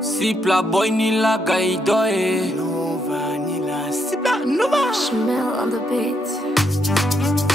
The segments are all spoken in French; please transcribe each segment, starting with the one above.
Sipla boy ni la gaidoe Nova ni la Sipla Nova. Schmel on the beat.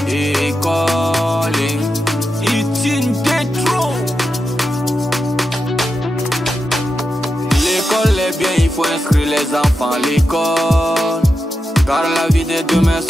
École. Itine Détro L'école est bien, il faut inscrire les enfants à l'école. Car la vie de demain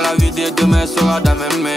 la vie de demain sera dans mes mains.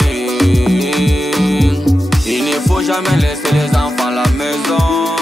Il ne faut jamais laisser les enfants à la maison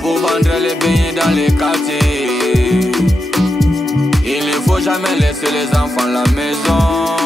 Pour vendre les beignets dans les quartiers. Il ne faut jamais laisser les enfants à la maison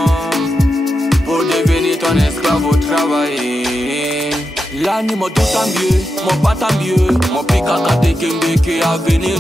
Pour devenir ton esclave au travail. L'animo tout en mieux, mon pas tant mieux Mon pica kate kembe qui a venir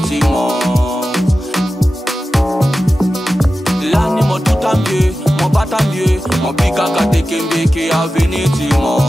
Timon L'animo tout en mieux, mon pas tant mieux Mon pica kate kembe qui a venir Timon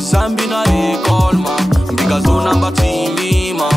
Zambi na école ma, mbiga zona mbatimbi ma.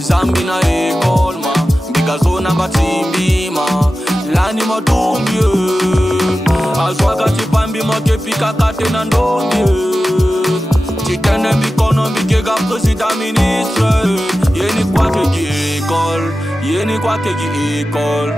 Zambi na école ma, mbiga zona mbatimbi ma. L'animo tout mieux. Azwaga chipambi moke pika kate na ndombi Chitene mikono mikega président ministre. Yeni kwake gi école Yeni kwake gi école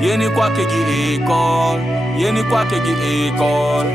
Yeni kwake gi école Yeni kwake gi école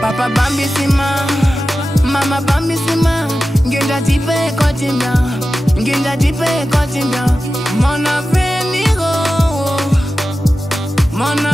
Papa bambi sima Mama bambi sima Ngenja tipe kotimbia Ngenja tipe kotimbia Mon avenir oh, oh. Mon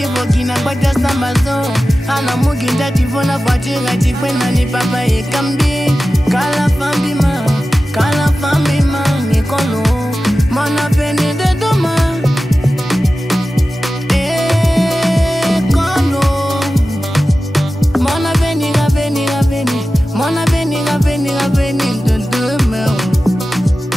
tivogina kwata sambazo ana muginda tivona kwatira tikwena ni papa yekambi kala fambima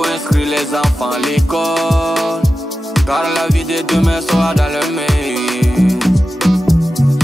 faut inscrire les enfants à l'école. Car la vie de demain sera dans le mail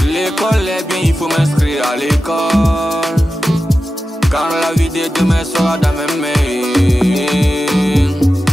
L'école est bien, il faut m'inscrire à l'école. Car la vie de demain sera dans mes mains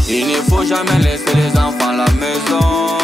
Il ne faut jamais laisser les enfants à la maison.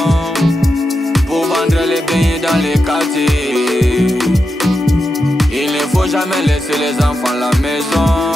Pour vendre les beignets dans les quartiers. Il ne faut jamais laisser les enfants à la maison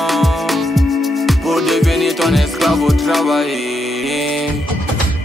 devenir ton esclave au travail.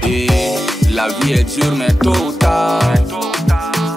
Et la vie est dure, mais ou tard.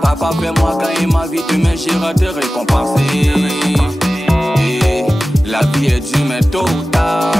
Papa, fais-moi gagner ma vie, demain j'irai te récompenser. La vie est dure, mais tôt ou tard.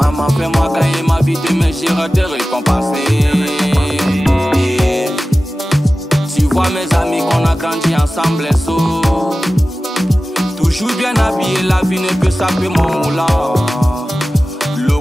Maman, fais-moi gagner ma vie, demain j'irai te récompenser. Tu vois mes amis qu'on a grandi ensemble, so. Toujours bien habillé, la vie ne peut s'appeler mon moulin.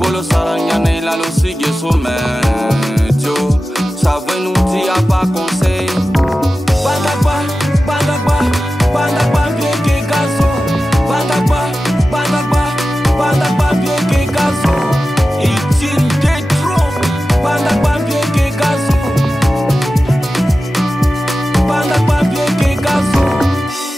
acolo s-a rănea la sigue sometiu. Să vă nu ți apaco